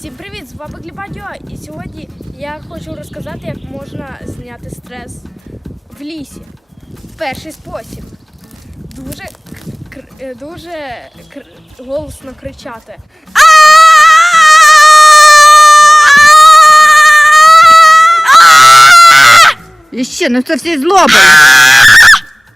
Всім привіт! З вами Глібадьо. І сьогодні я хочу розказати, як можна зняти стрес в лісі. Перший спосіб. Дуже, е, дуже голосно кричати. Іще, ну це всі злоби.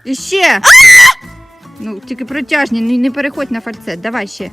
Іще. Ну, тільки протяжні, не переходь на фальцет. Давай ще.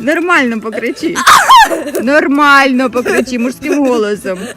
Нормально покричи. Нормально покричи мужським голосом.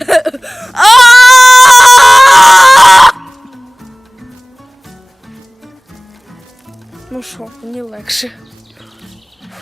Ну що, мені легше.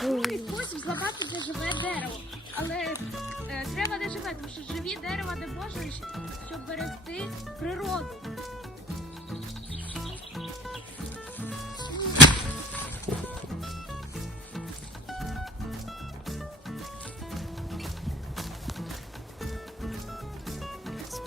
Другий спосіб зламати де живе дерево. Але е, треба де живе, тому що живі дерева не можна, щоб берегти природу.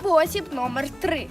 Спосіб номер три.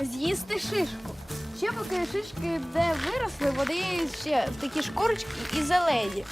З'їсти шишку. Ще поки шишки де виросли, вони ще такі шкорочки і зелені.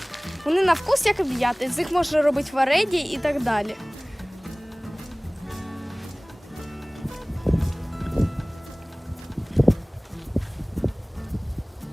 Вони на вкус як в'яти, з них можна робити варені і так далі.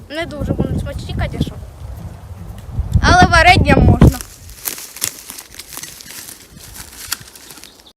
Не дуже вони смачні. Але варення